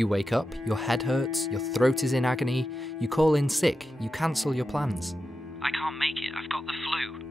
You wake up, your head hurts, your throat is in agony, you call in sick, you cancel your plans. I can't make it, I've got the flu.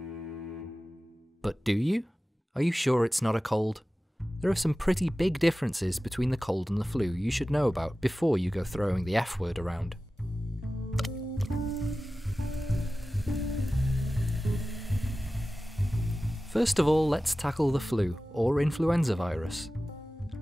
But do you? Are you sure it's not a cold? There are some pretty big differences between the cold and the flu you should know about before you go throwing the F word around. First of all, let's tackle the flu, or influenza virus.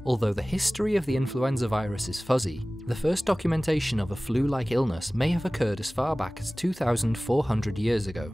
Although the history of the influenza virus is fuzzy, the first documentation of a flu-like illness may have occurred as far back as 2,400 years ago.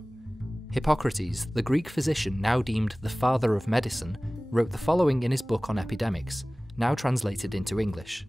Hippocrates, the Greek physician now deemed the father of medicine, wrote the following in his book on epidemics, now translated into English.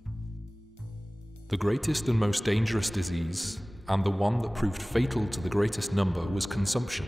The greatest and most dangerous disease, and the one that proved fatal to the greatest number, was consumption,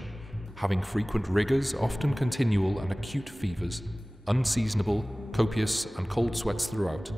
having frequent rigours, often continual and acute fevers, unseasonable, copious, and cold sweats throughout,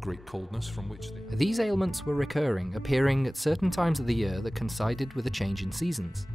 great coldness from which they. These ailments were recurring, appearing at certain times of the year that coincided with a change in seasons.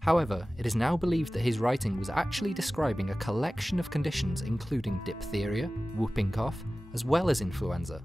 However, it is now believed that his writing was actually describing a collection of conditions including diphtheria, whooping cough, as well as influenza.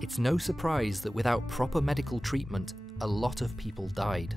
It's no surprise that without proper medical treatment, a lot of people died.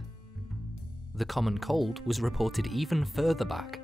The common cold was reported even further back.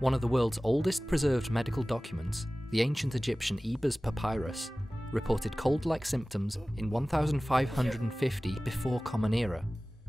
One of the world's oldest preserved medical documents, the ancient Egyptian Ebers Papyrus, reported cold-like symptoms in 1550 before Common Era,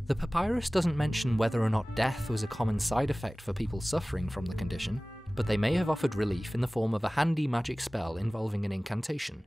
the papyrus doesn't mention whether or not death was a common side effect for people suffering from the condition, but they may have offered relief in the form of a handy magic spell involving an incantation.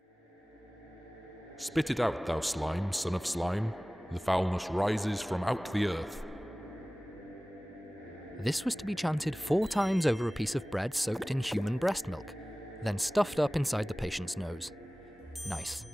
Spit it out, thou slime, son of slime. The foulness rises from out the earth. This was to be chanted four times over a piece of bread soaked in human breast milk, then stuffed up inside the patient's nose. Nice.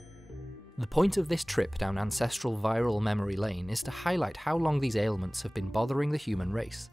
The point of this trip down ancestral viral memory lane is to highlight how long these ailments have been bothering the human race.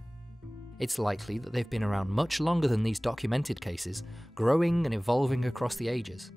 It's likely that they've been around much longer than these documented cases, growing and evolving across the ages.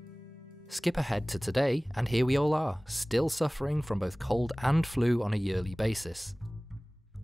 Skip ahead to today, and here we all are, still suffering from both cold and flu on a yearly basis.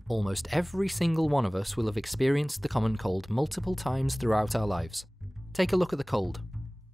Almost every single one of us will have experienced the common cold multiple times throughout our lives. Take a look at the cold.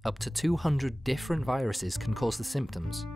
Up to 200 different viruses can cause the symptoms.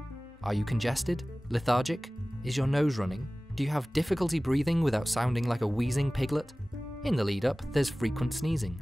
Are you congested? Lethargic? Is your nose running? Do you have difficulty breathing without sounding like a wheezing piglet? In the lead up, there's frequent sneezing,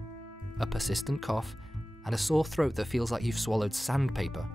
a persistent cough, and a sore throat that feels like you've swallowed sandpaper.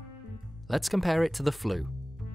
Let's compare it to the flu.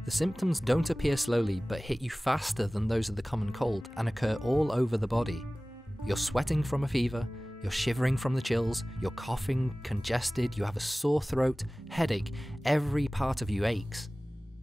The symptoms don't appear slowly but hit you faster than those of the common cold and occur all over the body. You're sweating from a fever, you're shivering from the chills, you're coughing, congested, you have a sore throat, headache, every part of you aches.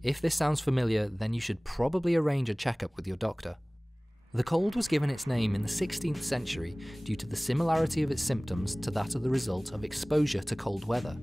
If this sounds familiar, then you should probably arrange a checkup with your doctor. The cold was given its name in the 16th century due to the similarity of its symptoms to that of the result of exposure to cold weather.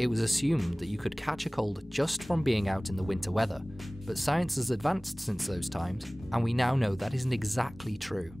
It was assumed that you could catch a cold just from being out in the winter weather, but science has advanced since those times, and we now know that isn't exactly true.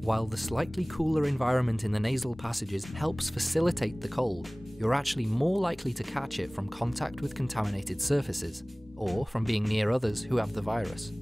While the slightly cooler environment in the nasal passages helps facilitate the cold, you're actually more likely to catch it from contact with contaminated surfaces, or from being near others who have the virus.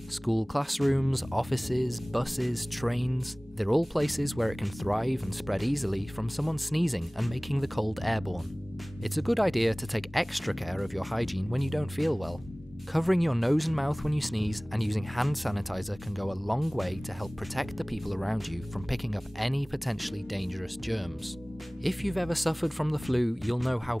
School classrooms, offices, buses, trains, they're all places where it can thrive and spread easily from someone sneezing and making the cold airborne. It's a good idea to take extra care of your hygiene when you don't feel well. Covering your nose and mouth when you sneeze and using hand sanitizer can go a long way to help protect the people around you from picking up any potentially dangerous germs. If you've ever suffered from the flu, you'll know how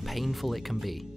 painful it can be.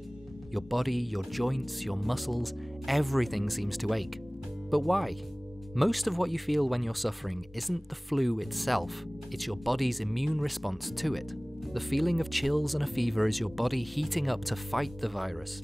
Your body, your joints, your muscles, everything seems to ache. But why? Most of what you feel when you're suffering isn't the flu itself, it's your body's immune response to it. The feeling of chills and a fever is your body heating up to fight the virus.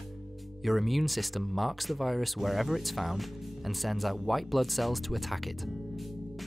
Your immune system marks the virus wherever it's found and sends out white blood cells to attack it.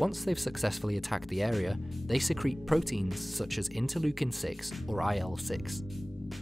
Once they've successfully attacked the area, they secrete proteins such as interleukin 6 or IL 6.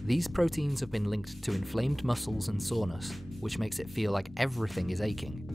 These proteins have been linked to inflamed muscles and soreness, which makes it feel like everything is aching.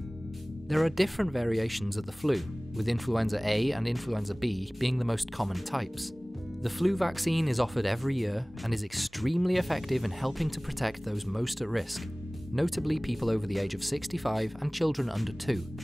There are different variations of the flu, with influenza A and influenza B being the most common types. The flu vaccine is offered every year and is extremely effective in helping to protect those most at risk, notably people over the age of 65 and children under 2.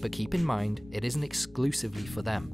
But keep in mind, it isn't exclusively for them.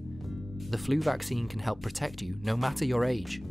The flu vaccine can help protect you no matter your age.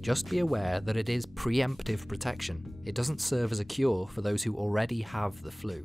Just be aware that it is preemptive protection. it doesn't serve as a cure for those who already have the flu.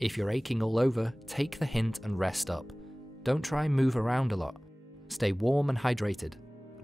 If you're aching all over, take the hint and rest up. Don't try and move around a lot. Stay warm and hydrated.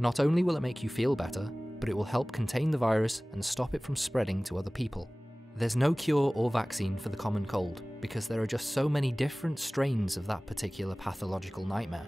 Not only will it make you feel better, but it will help contain the virus and stop it from spreading to other people. There's no cure or vaccine for the common cold because there are just so many different strains of that particular pathological nightmare.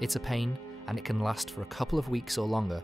It's a pain and it can last for a couple of weeks or longer.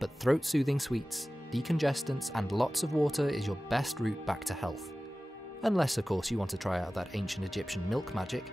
But throat soothing sweets, decongestants, and lots of water is your best route back to health. Unless, of course, you want to try out that ancient Egyptian milk magic,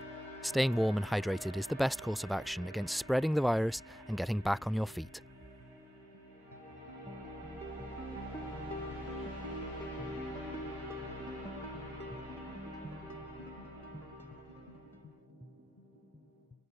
staying warm and hydrated is the best course of action against spreading the virus and getting back on your feet.